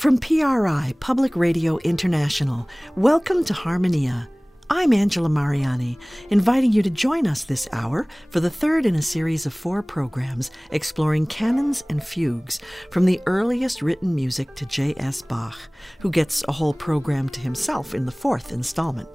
From PRI, Public Radio International, welcome to Harmonia. I'm Angela Mariani, inviting you to join us this hour for the third in a series of four programs exploring canons and fugues from the earliest written music to J.S. Bach, who gets a whole program to himself in the fourth installment.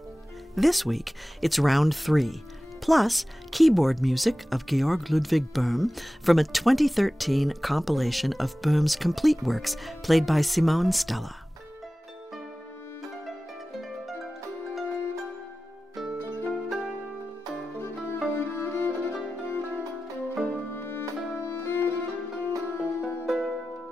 This week, it's round three plus keyboard music of Georg Ludwig Böhm from a 2013 compilation of Böhm's complete works played by Simone Stella.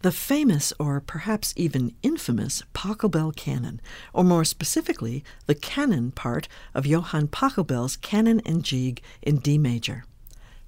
The famous, or perhaps even infamous, Pachelbel Canon, or more specifically, the canon part of Johann Pachelbel's Canon and Gigue in D major.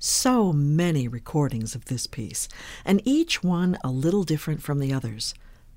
So many recordings of this piece, and each one a little different from the others.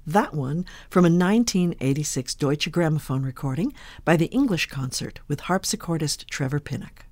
That one from a 1986 Deutsche Grammophon recording by the English concert with harpsichordist Trevor Pinnock.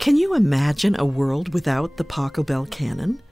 Can you imagine a world without the Pachelbel canon?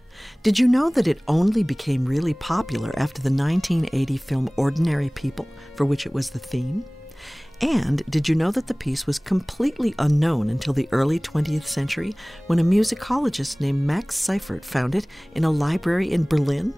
Did you know that it only became really popular after the 1980 film Ordinary People, for which it was the theme? And did you know that the piece was completely unknown until the early 20th century when a musicologist named Max Seifert found it in a library in Berlin?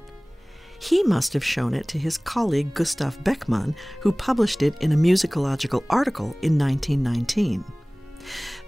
He must have shown it to his colleague Gustav Beckmann, who published it in a musicological article in 1919.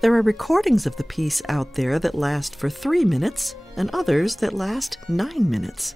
There are recordings of the piece out there that last for three minutes and others that last nine minutes.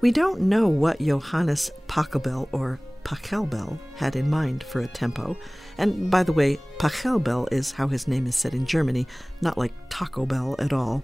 We don't know what Johannes Pachelbel or Pachelbel had in mind for a tempo. And by the way, Pachelbel is how his name is said in Germany, not like Taco Bell at all.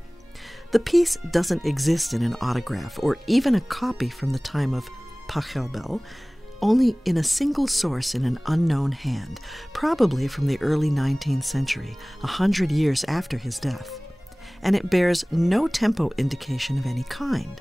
The piece doesn't exist in an autograph or even a copy from the time of Pachelbel, only in a single source in an unknown hand, probably from the early 19th century, a hundred years after his death. And it bears no tempo indication of any kind.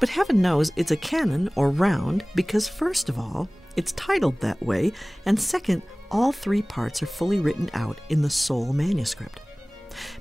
But heaven knows it's a canon or round because, first of all, it's titled that way, and second, all three parts are fully written out in the sole manuscript.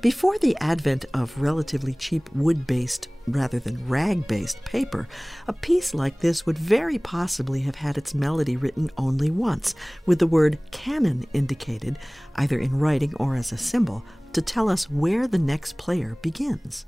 Before the advent of relatively cheap wood based rather than rag based paper, a piece like this would very possibly have had its melody written only once, with the word canon indicated, either in writing or as a symbol, to tell us where the next player begins.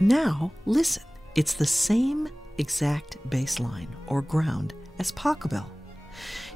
Now, listen. It's the same exact baseline or ground as Pachelbel.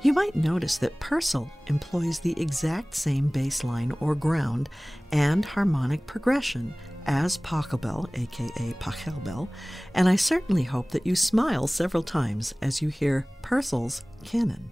You might notice that Purcell employs the exact same baseline or ground and harmonic progression as Pachelbel, aka Pachelbel, and I certainly hope that you smile several times as you hear Purcell's canon.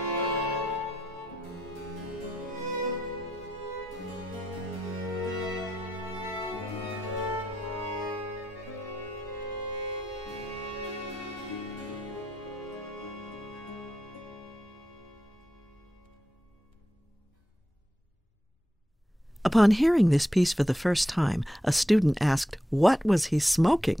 Upon hearing this piece for the first time, a student asked, What was he smoking?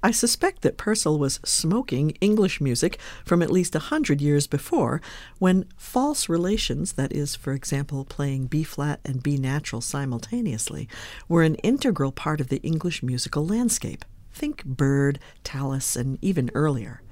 I suspect that Purcell was smoking English music from at least a hundred years before, when false relations, that is, for example, playing B flat and B natural simultaneously, were an integral part of the English musical landscape. Think Byrd, Tallis, and even earlier,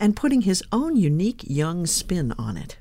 and putting his own unique young spin on it.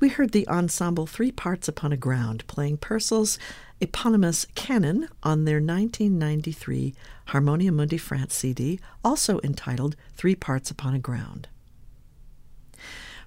We heard the ensemble Three Parts Upon a Ground playing Purcell's eponymous canon on their 1993 Harmonia Mundi France CD, also entitled Three Parts Upon a Ground.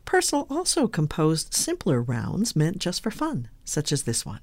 Purcell also composed simpler rounds meant just for fun, such as this one.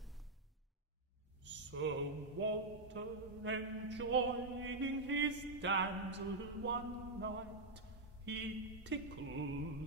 So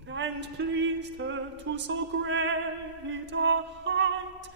and pleased her to so great a height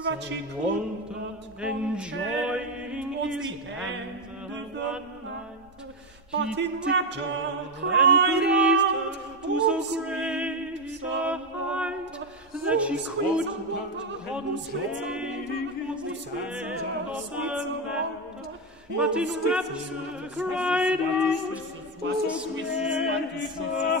that she could not enjoying his end of the night, but in rapture cried out to so great a height that she could not contain his end of the night, but in rapture cried out to so great a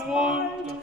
height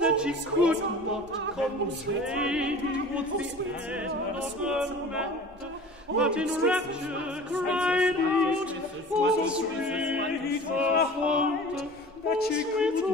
that she could not contain with the head of the mat. But in rapture cried out to sweet a height that she could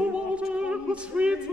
sweet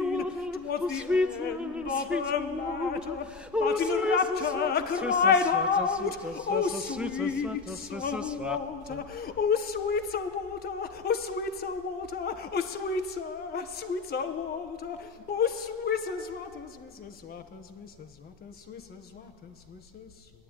was the sweet of sweet the matter, but in rapture cried out, Oh, sweet Sir Walter, oh, sweet Sir Walter, oh, sweet Sir Walter, oh, sweet Sir, sweet Sir Walter, oh, Swisses Water, Swisses Water, Swisses Water, Swisses Water, Swisses Water.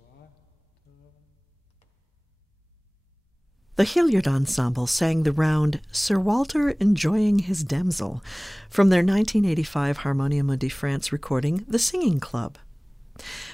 The Hilliard Ensemble sang the round Sir Walter Enjoying His Damsel from their 1985 Harmonia Mundi France recording, The Singing Club.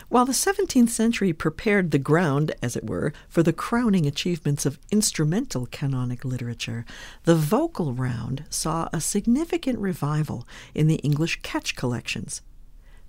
While the 17th century prepared the ground, as it were, for the crowning achievements of instrumental canonic literature, the vocal round saw a significant revival in the English catch collections.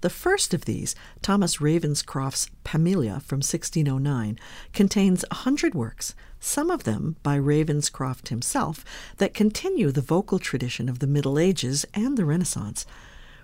The first of these, Thomas Ravenscroft's Pammelia from 1609, contains a hundred works, some of them by Ravenscroft himself, that continue the vocal tradition of the Middle Ages and the Renaissance,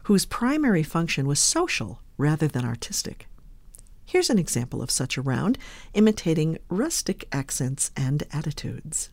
whose primary function was social rather than artistic. Here's an example of such a round, imitating rustic accents and attitudes.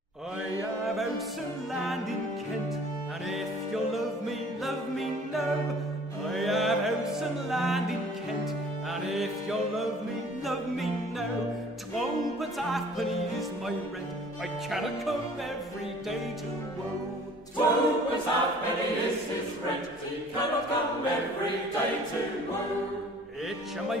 I have house and land in Kent, and if you love me, love me now. I have house and land in Kent, and if you love me, love me now. Twopence halfpenny is my rent. I cannot come every day to woe. Twopence halfpenny is his rent. He cannot come every day to woe. It's my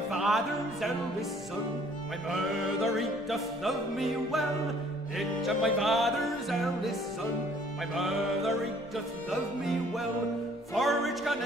father's eldest son. My mother, he doth love me well. It's my father's eldest son. My mother,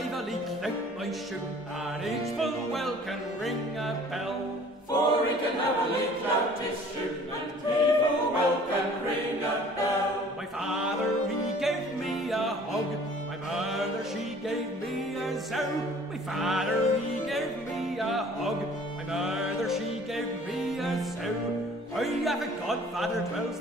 Each can evilly clout my shoe, and each full well can ring a bell. For he can heavily clout his shoe, and he full well can ring a bell. My father, he gave me a hug. My mother, she gave me a zow. My father, he gave me a hug. My mother, she gave me a zow. I have a godfather dwells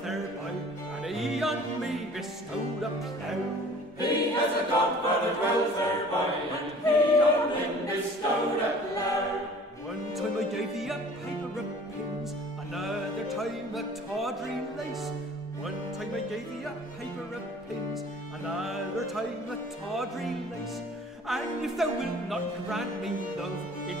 thereby, and he on me bestowed a plough. He has a godfather dwells thereby, and he on him bestowed a plough. One time I gave thee a paper of pins, another time a tawdry lace. One time I gave thee a paper of pins, another time a tawdry lace. And if thou wilt not grant me love, in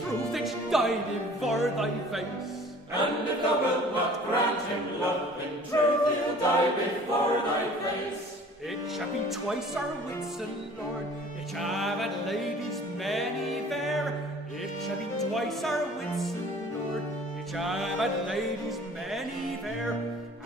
truth it should die before thy face. And if thou wilt not grant him love, in truth he'll die before thy face. It shall be twice our wits and lord, it shall have ladies many fair. It shall be twice our wits and lord, it shall have ladies many fair.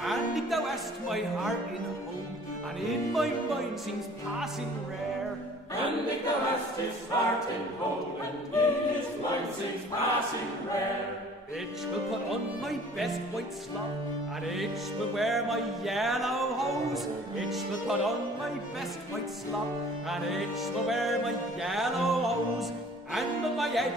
And if thou hast my heart in hold, and in my mind seems passing rare. And if thou hast his heart in hold, and in his mind seems passing rare. Each will put on my best white slop, and each will wear my yellow hose. Each will put on my best white slop, and each will wear my yellow hose. And on my head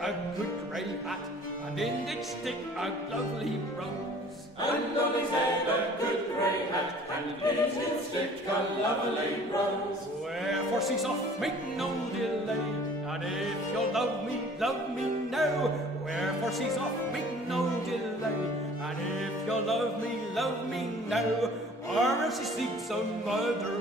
a good grey hat, and in each stick a lovely rose. And on his head a good grey hat, and in his stick a lovely rose. Wherefore cease off, make no delay, and if you'll love me, love me now. Wherefore cease off, make no delay, and if you'll love me, love me now. Or else he seeks some other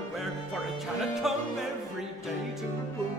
where, for it cannot come every day to woo.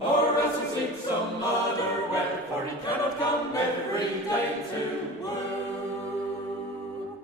Or else he seeks some other where, for he cannot come every day to woo.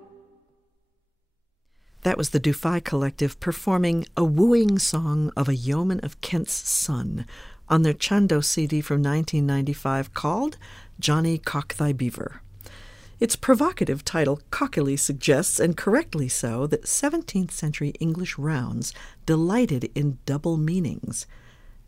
That was the Dufay Collective performing A Wooing Song of a Yeoman of Kent's Son on their Chandos CD from 1995 called Johnny Cock Thy Beaver. Its provocative title cockily suggests, and correctly so, that 17th century English rounds delighted in double meanings,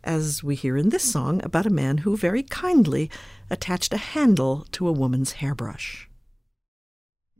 as we hear in this song about a man who very kindly attached a handle to a woman's hairbrush.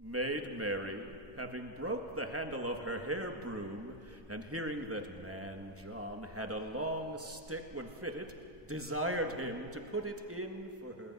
Maid Mary, having broke the handle of her hair broom, and hearing that man John had a long stick would fit it, desired him to put it in for her.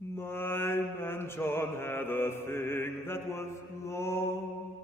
My man John had a thing that was long.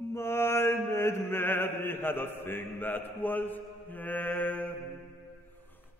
My maid Mary had a thing that was hairy.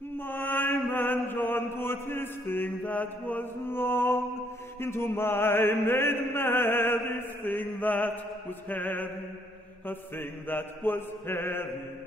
My man John put his thing that was long into my maid Mary's thing that was heavy, a thing that was heavy,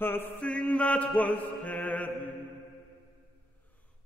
a thing that was heavy.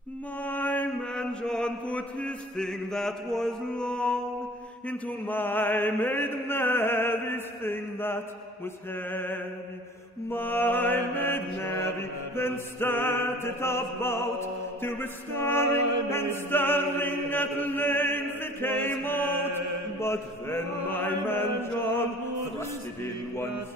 My man John put his thing that was long into my maid Mary's thing that was heavy, My maid Mary then stirred it about till with stirring and stirring at length it came out. But then my man John thrust it in once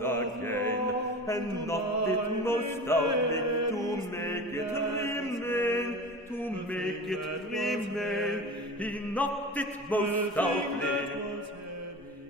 again and knocked it most stoutly to make it remain to make it remain. He knocked it most stoutly.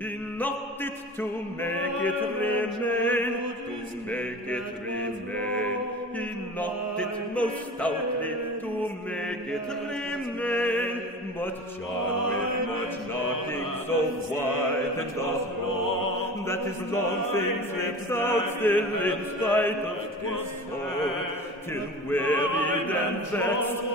Knocked it to make it remain, to make it remain. He knocked it most stoutly to make it remain. But John, with much knocking so wide and so long, that his long thing slips out still in spite of his soul till wearied and vexed,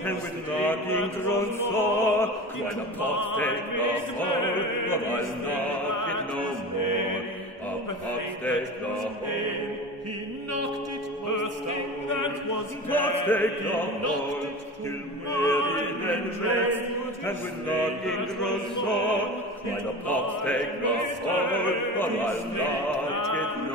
and with knocking grown sore, why the pop take the hole, but I'll knock it no more. A pop take the hole. He knocked it first thing that was Pop take the hole, till wearied and vexed, and with knocking grown sore, why the pop take the hole, but I'll knock it no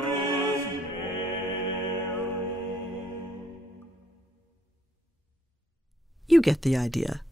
more. You get the idea.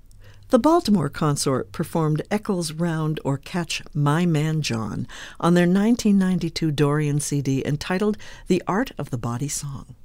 The Baltimore consort performed Eccles Round or Catch My Man John on their 1992 Dorian CD entitled The Art of the Bawdy Song.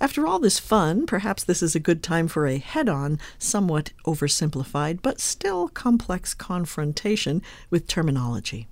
After all this fun, perhaps this is a good time for a head on, somewhat oversimplified, but still complex confrontation with terminology.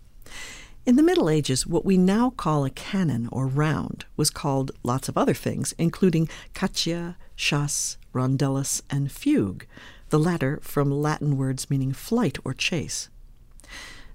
In the Middle Ages, what we now call a canon or round was called lots of other things, including caccia, chasse, rondellus, and fugue, the latter from Latin words meaning flight or chase.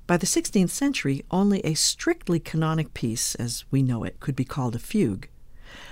By the 16th century, only a strictly canonic piece, as we know it, could be called a fugue.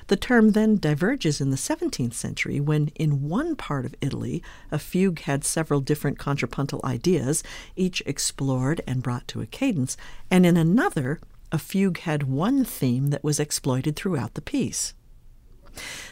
The term then diverges in the 17th century when, in one part of Italy, a fugue had several different contrapuntal ideas, each explored and brought to a cadence, and in another, a fugue had one theme that was exploited throughout the piece.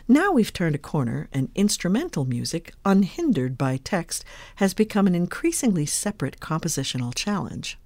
Now we've turned a corner, and instrumental music, unhindered by text, has become an increasingly separate compositional challenge.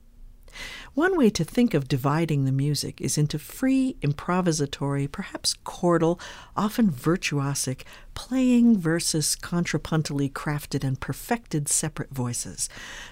One way to think of dividing the music is into free, improvisatory, perhaps chordal, often virtuosic, playing versus contrapuntally crafted and perfected separate voices,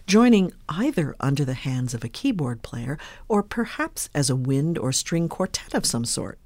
joining either under the hands of a keyboard player or perhaps as a wind or string quartet of some sort.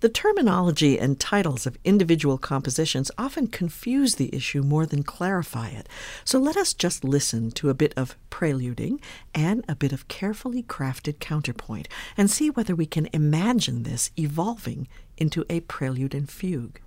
The terminology and titles of individual compositions often confuse the issue more than clarify it, so let us just listen to a bit of preluding and a bit of carefully crafted counterpoint and see whether we can imagine this evolving into a prelude and fugue.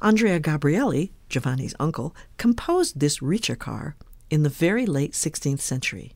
Andrea Gabrielli, Giovanni's uncle, composed this Ricercar in the very late 16th century.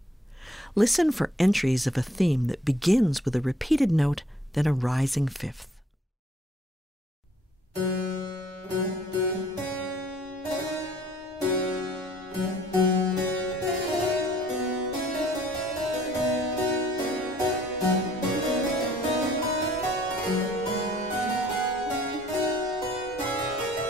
Listen for entries of a theme that begins with a repeated note then a rising fifth.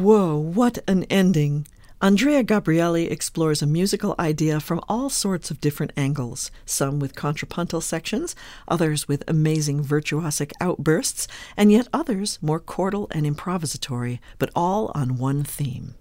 Whoa, what an ending! Andrea Gabrielli explores a musical idea from all sorts of different angles, some with contrapuntal sections, others with amazing virtuosic outbursts, and yet others more chordal and improvisatory, but all on one theme.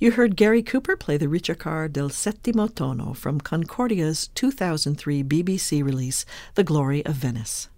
You heard Gary Cooper play the Ricercar del Settimo Tono from Concordia's 2003 BBC release, The Glory of Venice.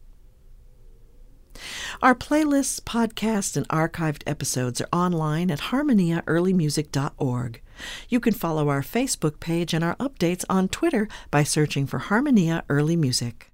Our playlists, podcasts, and archived episodes are online at harmoniaearlymusic.org. You can follow our Facebook page and our updates on Twitter by searching for Harmonia Early Music.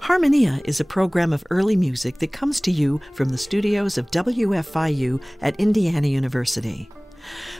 Harmonia is a program of early music that comes to you from the studios of WFIU at Indiana University.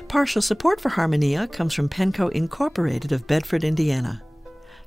Partial support for Harmonia comes from Penco Incorporated of Bedford, Indiana.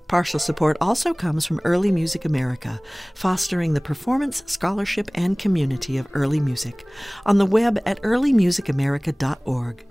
Partial support also comes from Early Music America, fostering the performance, scholarship, and community of early music, on the web at earlymusicamerica.org.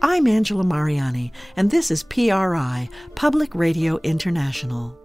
I'm Angela Mariani, and this is PRI, Public Radio International.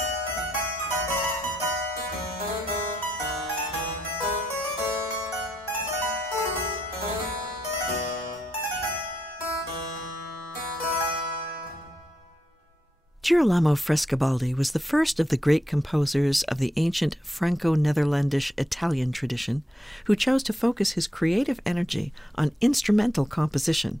Frescobaldi was the first of the great composers of the ancient Franco Netherlandish Italian tradition who chose to focus his creative energy on instrumental composition.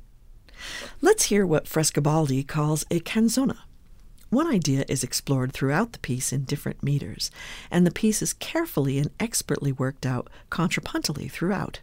Let's hear what Frescobaldi calls a canzona. One idea is explored throughout the piece in different meters, and the piece is carefully and expertly worked out contrapuntally throughout.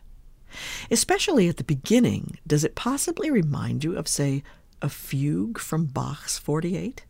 Especially at the beginning, does it possibly remind you of, say, a fugue from Bach's 48?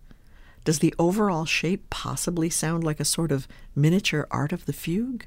Does the overall shape possibly sound like a sort of miniature art of the fugue?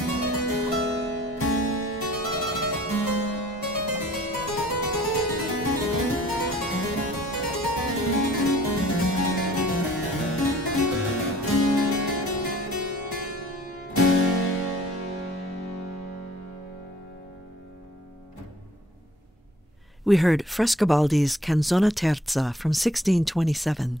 We heard Frescobaldi's Canzona Terza from 1627.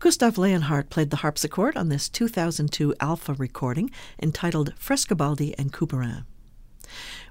Gustav Leonhardt played the harpsichord on this 2002 Alpha recording entitled Frescobaldi and Couperin.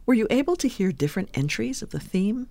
Were you able to hear different entries of the theme?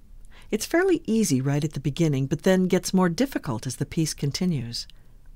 It's fairly easy right at the beginning, but then gets more difficult as the piece continues.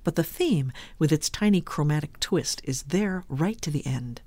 But the theme, with its tiny chromatic twist, is there right to the end.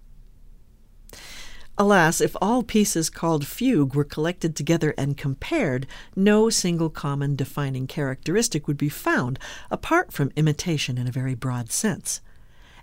Alas, if all pieces called fugue were collected together and compared, no single common defining characteristic would be found, apart from imitation in a very broad sense.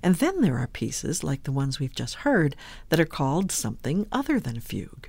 And then there are pieces, like the ones we've just heard, that are called something other than fugue.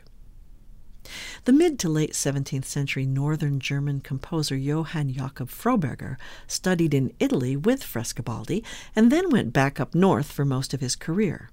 The mid to late 17th century northern German composer Johann Jakob Froberger studied in Italy with Frescobaldi and then went back up north for most of his career.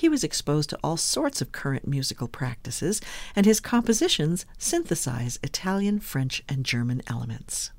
He was exposed to all sorts of current musical practices, and his compositions synthesize Italian, French, and German elements.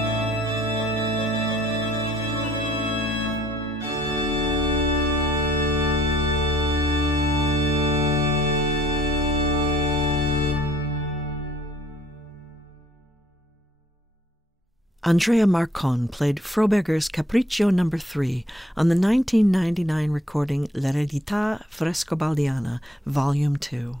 Andrea Marcon played Froberger's Capriccio No. 3 on the 1999 recording L'eredità frescobaldiana, Volume 2.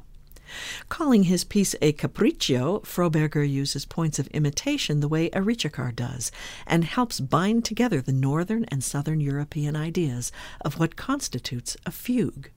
Calling his piece a capriccio, Froberger uses points of imitation the way a ricercar does, and helps bind together the northern and southern European ideas of what constitutes a fugue.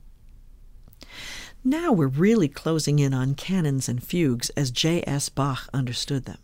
Now we're really closing in on canons and fugues as J.S. Bach understood them.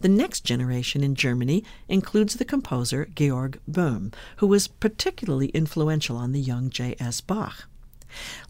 The next generation in Germany includes the composer Georg Böhm, who was particularly influential on the young J.S. Bach.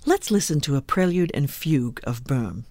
Let's listen to a prelude and fugue of Böhm.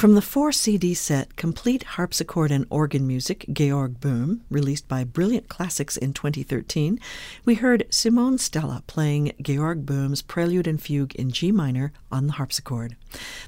From the four CD set Complete Harpsichord and Organ Music, Georg Böhm, released by Brilliant Classics in 2013, we heard Simone Stella playing Georg Böhm's Prelude and Fugue in G minor on the harpsichord.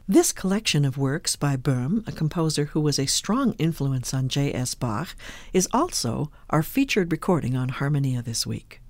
This collection of works by Böhm, a composer who was a strong influence on J.S. Bach, is also our featured recording on Harmonia this week.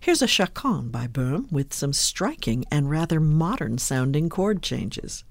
Here's a chaconne by Böhm with some striking and rather modern sounding chord changes.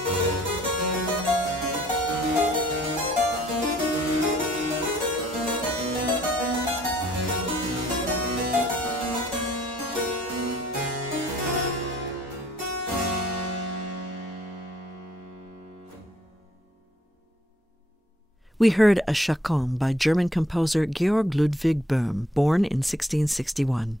We heard a chaconne by German composer Georg Ludwig Böhm, born in 1661.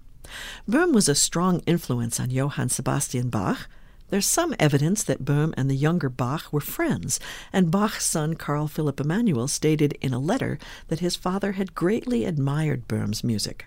Böhm was a strong influence on Johann Sebastian Bach. There's some evidence that Böhm and the younger Bach were friends, and Bach's son Carl Philipp Emanuel stated in a letter that his father had greatly admired Böhm's music.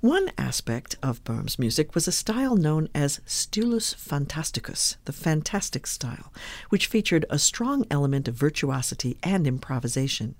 One aspect of Böhm's music was a style known as Stylus Fantasticus, the fantastic style, which featured a strong element of virtuosity and improvisation.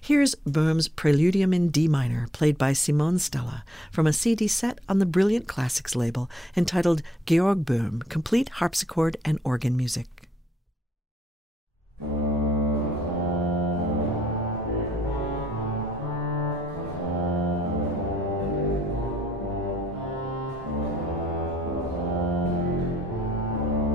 Here's Böhm's Preludium in D minor, played by Simone Stella, from a CD set on the Brilliant Classics label entitled Georg Böhm Complete Harpsichord and Organ Music.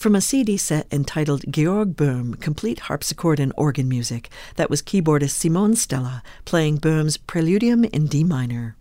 From a CD set entitled Georg Böhm Complete Harpsichord and Organ Music that was keyboardist Simone Stella playing Böhm's Preludium in D minor.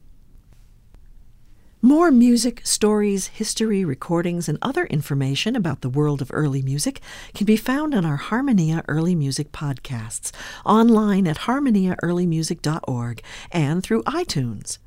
More music, stories, history, recordings, and other information about the world of early music can be found on our Harmonia Early Music podcasts, online at harmoniaearlymusic.org, and through iTunes.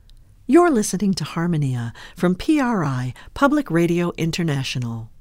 You're listening to Harmonia from PRI, Public Radio International.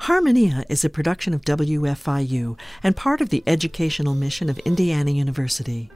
Harmonia is a production of WFIU and part of the educational mission of Indiana University.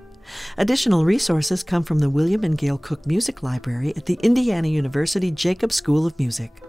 Additional resources come from the William and Gail Cook Music Library at the Indiana University Jacobs School of Music.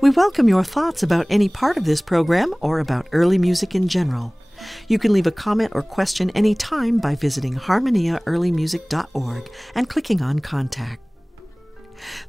We welcome your thoughts about any part of this program or about early music in general. You can leave a comment or question anytime by visiting harmoniaearlymusic.org and clicking on Contact.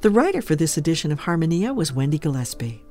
The writer for this edition of Harmonia was Wendy Gillespie.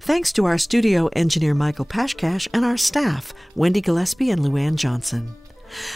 Thanks to our studio engineer Michael Pashkash and our staff, Wendy Gillespie and Luann Johnson.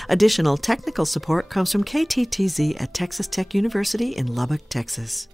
Additional technical support comes from KTTZ at Texas Tech University in Lubbock, Texas.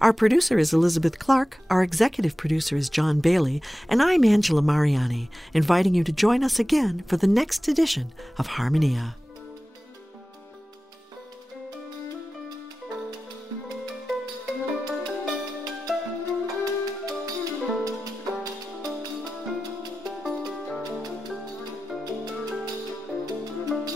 Our producer is Elizabeth Clark, our executive producer is John Bailey, and I'm Angela Mariani, inviting you to join us again for the next edition of Harmonia.